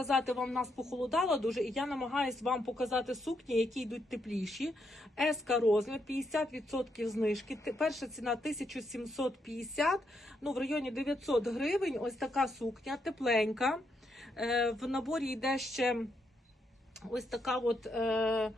Показати вам нас похолодало дуже, і я намагаюсь вам показати сукні, які йдуть тепліші. Еска розмір 50% знижки. Перша ціна 1750, ну в районі 900 гривень. Ось така сукня, тепленька. Е, В наборі йде ще ось така от е,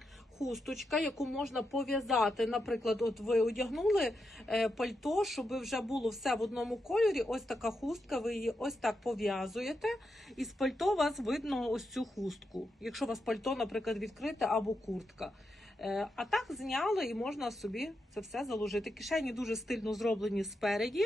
хусточка, яку можна пов'язати. Наприклад, от ви одягнули е, пальто, щоб вже було все в одному кольорі. Ось така хустка, ви її ось так пов'язуєте. І з пальто у вас видно ось цю хустку. Якщо у вас пальто, наприклад, відкрите або куртка. Е, А так зняли і можна собі це все заложити. Кишені дуже стильно зроблені спереді.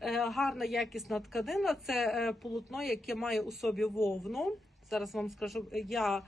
Е, Гарна якісна тканина. Це полотно, яке має у собі вовну. Зараз вам скажу, я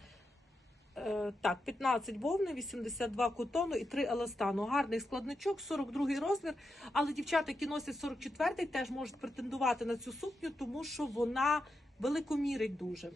так, 15 вовни, 82 котону і 3 еластану. Гарний складничок, 42 розмір. Але дівчата, які носять 44 теж можуть претендувати на цю сукню, тому що вона великомірить дуже.